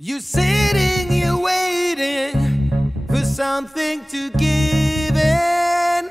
You're sitting here waiting for something to give in.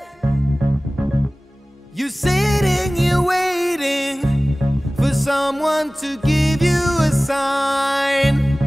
You're sitting here waiting for someone to give you a sign.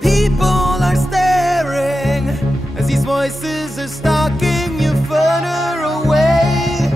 People are staring as these voices are stalking you further away.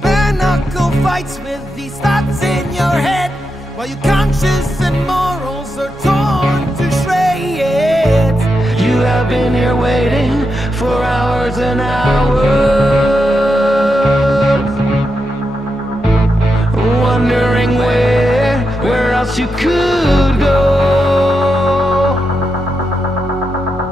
Bare knuckle fights with these thoughts in your head while your conscience and morals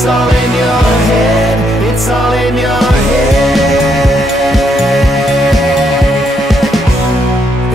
It's all in your head, it's all in your head.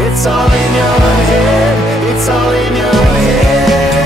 It's all in your head, it's all in your head.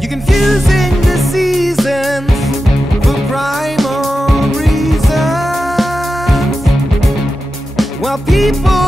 You're confusing the seasons for primal reasons. While people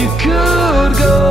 you could go.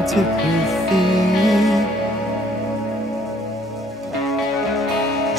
Antipathy.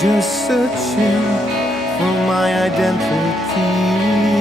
Just searching for my identity.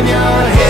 In your head.